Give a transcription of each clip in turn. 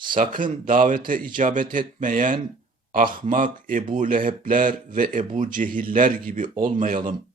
Sakın davete icabet etmeyen ahmak Ebu Lehebler ve Ebu Cehiller gibi olmayalım.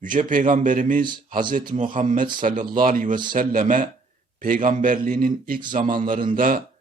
Yüce Peygamberimiz Hz. Muhammed sallallahu aleyhi ve selleme peygamberliğinin ilk zamanlarında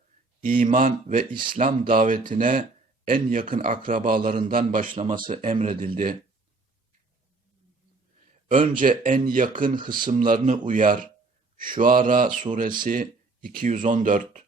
iman ve İslam davetine en yakın akrabalarından başlaması emredildi. Önce en yakın hısımlarını uyar. Şuara suresi 214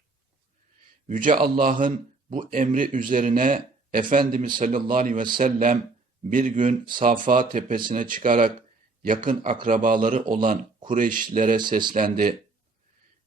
Yüce Allah'ın bu emri üzerine Efendimiz sallallahu aleyhi ve sellem bir gün Safa tepesine çıkarak yakın akrabaları olan Kureyşlilere seslendi.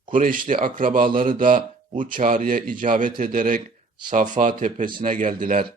Kureyşli akrabaları da bu çağrıya icabet ederek Safa tepesine geldiler.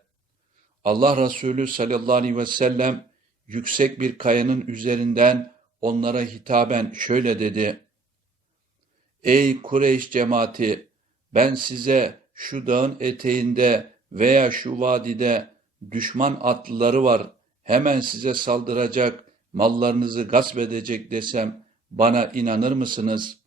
Allah Resulü sallallahu aleyhi ve sellem yüksek bir kayanın üzerinden onlara hitaben şöyle dedi. Ey Kureyş cemaati! Ben size şu dağın eteğinde veya şu vadide düşman atlıları var, hemen size saldıracak, mallarınızı gasp edecek desem bana inanır mısınız?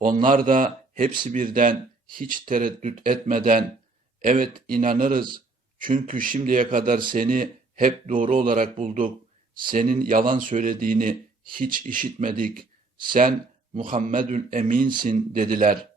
Onlar da hepsi birden hiç tereddüt etmeden evet inanırız çünkü şimdiye kadar seni hep doğru olarak bulduk. Senin yalan söylediğini hiç işitmedik. Sen Muhammedül Eminsin dediler.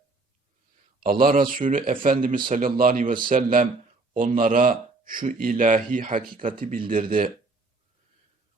Allah Resulü Efendimiz sallallahu aleyhi ve sellem onlara şu ilahi hakikati bildirdi.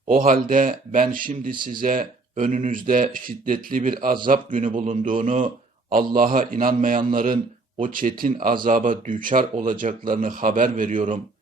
O halde ben şimdi size önünüzde şiddetli bir azap günü bulunduğunu, Allah'a inanmayanların o çetin azaba düçar olacaklarını haber veriyorum.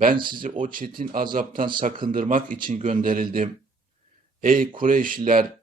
Ben sizi o çetin azaptan sakındırmak için gönderildim. Ey Kureyşliler!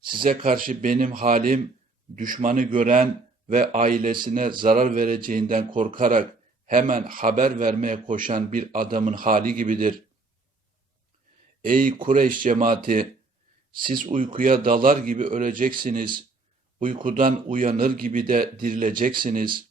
Size karşı benim halim, düşmanı gören ve ailesine zarar vereceğinden korkarak hemen haber vermeye koşan bir adamın hali gibidir. Ey Kureyş cemaati! Siz uykuya dalar gibi öleceksiniz. Uykudan uyanır gibi de dirileceksiniz.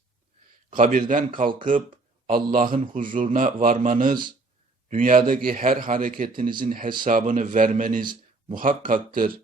Kabirden kalkıp Allah'ın huzuruna varmanız, dünyadaki her hareketinizin hesabını vermeniz muhakkaktır.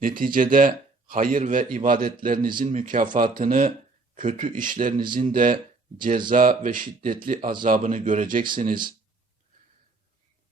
Neticede hayır ve ibadetlerinizin mükafatını, kötü işlerinizin de ceza ve şiddetli azabını göreceksiniz.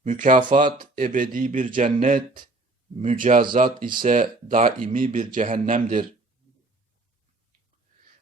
Mükafat ebedi bir cennet, mücazat ise daimi bir cehennemdir.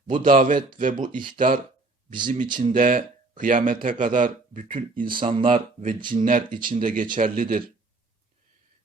Bu davet ve bu ihtar bizim için de kıyamete kadar bütün insanlar ve cinler içinde geçerlidir.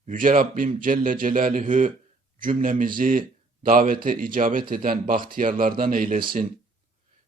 Yüce Rabbim Celle Celaluhu cümlemizi davete icabet eden bahtiyarlardan eylesin.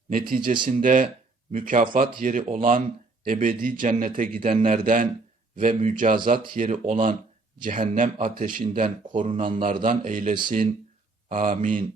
Neticesinde mükafat yeri olan ebedi cennete gidenlerden ve mücazat yeri olan cehennem ateşinden korunanlardan eylesin. Amin.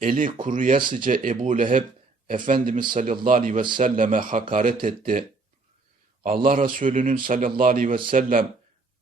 Eli kuruyasıca Ebu Leheb Efendimiz sallallahu aleyhi ve selleme hakaret etti. Allah Resulü'nün sallallahu aleyhi ve sellem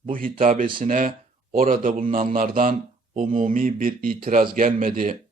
bu hitabesine orada bulunanlardan umumi bir itiraz gelmedi.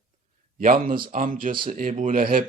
Yalnız amcası Ebu Leheb,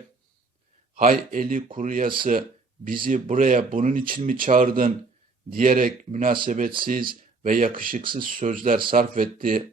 hay eli kuruyası bizi buraya bunun için mi çağırdın diyerek münasebetsiz ve yakışıksız sözler sarf etti.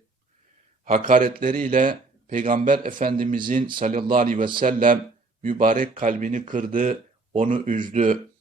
Hakaretleriyle Peygamber Efendimizin sallallahu aleyhi ve sellem mübarek kalbini kırdı, onu üzdü.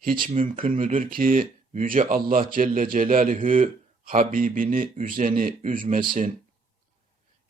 Hiç mümkün müdür ki Yüce Allah Celle Celaluhu Habibini üzeni üzmesin.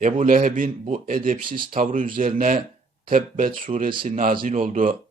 Ebu Leheb'in bu edepsiz tavrı üzerine Tebbet suresi nazil oldu.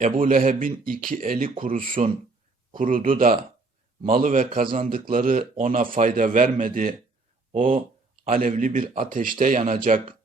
Ebu Leheb'in iki eli kurusun, kurudu da malı ve kazandıkları ona fayda vermedi. O alevli bir ateşte yanacak.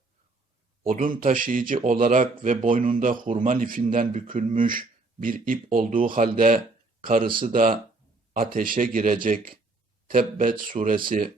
Odun taşıyıcı olarak ve boynunda hurma lifinden bükülmüş bir ip olduğu halde karısı da ateşe girecek. Tebbet suresi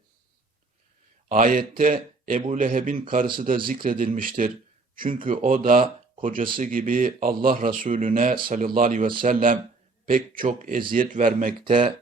Ayette Ebu Leheb'in karısı da zikredilmiştir. Çünkü o da kocası gibi Allah Resulüne sallallahu aleyhi ve sellem pek çok eziyet vermekte,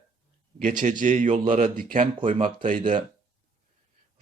geçeceği yollara diken koymaktaydı.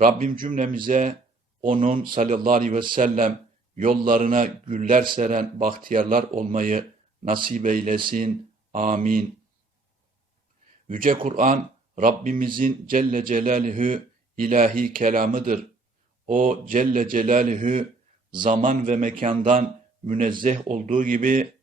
Rabbim cümlemize onun sallallahu aleyhi ve sellem yollarına güller seren bahtiyarlar olmayı nasip eylesin. Amin. Yüce Kur'an Rabbimizin Celle Celaluhu ilahi kelamıdır. O Celle Celaluhu zaman ve mekandan münezzeh olduğu gibi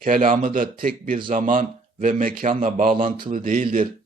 kelamı da tek bir zaman ve mekanla bağlantılı değildir.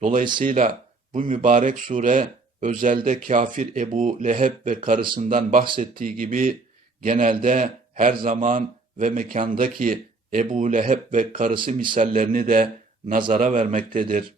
Dolayısıyla bu mübarek sure özelde kafir Ebu Leheb ve karısından bahsettiği gibi genelde her zaman ve mekandaki Ebu Leheb ve karısı misallerini de nazara vermektedir.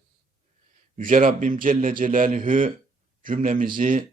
Yüce Rabbim Celle Celaluhu cümlemizi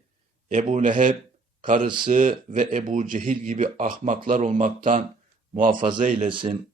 Ebu Leheb, karısı ve Ebu Cehil gibi ahmaklar olmaktan muhafaza eylesin.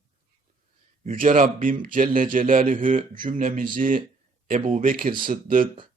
Yüce Rabbim Celle Celaluhu cümlemizi Ebu Bekir Sıddık,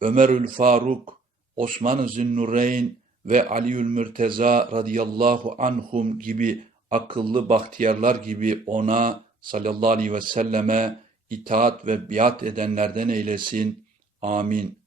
Ömerül Faruk, Osman-ı Zünnüreyn ve Aliül Mürteza radıyallahu anhum gibi akıllı bahtiyarlar gibi ona sallallahu aleyhi ve selleme itaat ve biat edenlerden eylesin. Amin.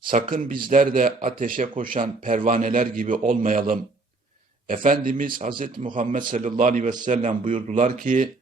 Sakın bizler de ateşe koşan pervaneler gibi olmayalım. Efendimiz Hz. Muhammed sallallahu aleyhi ve sellem buyurdular ki,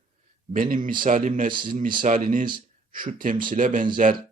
benim misalimle sizin misaliniz şu temsile benzer.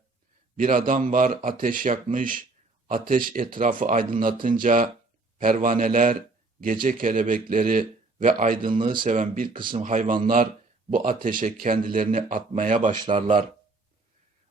Bir adam var ateş yakmış, ateş etrafı aydınlatınca pervaneler, gece kelebekleri ve aydınlığı seven bir kısım hayvanlar bu ateşe kendilerini atmaya başlarlar.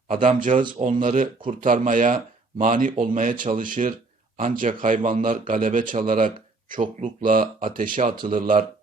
Adamcağız onları kurtarmaya, mani olmaya çalışır ancak hayvanlar galebe çalarak çoklukla ateşe atılırlar.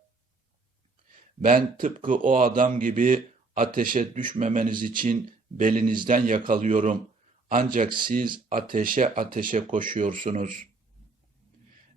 Ben tıpkı o adam gibi ateşe düşmemeniz için belinizden yakalıyorum. Ancak siz ateşe ateşe koşuyorsunuz.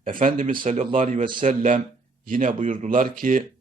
Efendimiz sallallahu aleyhi ve sellem yine buyurdular ki,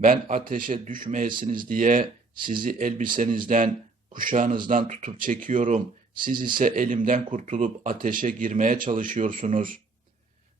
ben ateşe düşmeyesiniz diye sizi elbisenizden, kuşağınızdan tutup çekiyorum. Siz ise elimden kurtulup ateşe girmeye çalışıyorsunuz.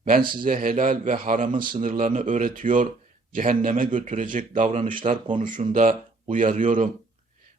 Ben size helal ve haramın sınırlarını öğretiyor, cehenneme götürecek davranışlar konusunda uyarıyorum.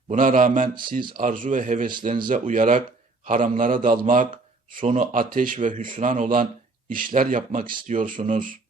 Buna rağmen siz arzu ve heveslerinize uyarak haramlara dalmak, sonu ateş ve hüsran olan işler yapmak istiyorsunuz.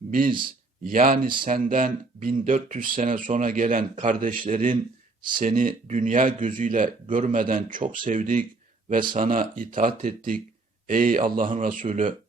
Biz yani senden 1400 sene sonra gelen kardeşlerin seni dünya gözüyle görmeden çok sevdik ve sana itaat ettik ey Allah'ın Resulü.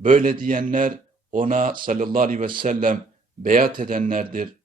Böyle diyenler ona sallallahu aleyhi ve sellem beyat edenlerdir.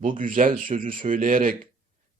Bu güzel sözü söyleyerek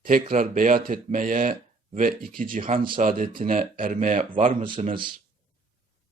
tekrar beyat etmeye ve iki cihan saadetine ermeye var mısınız?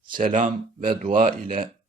Selam ve dua ile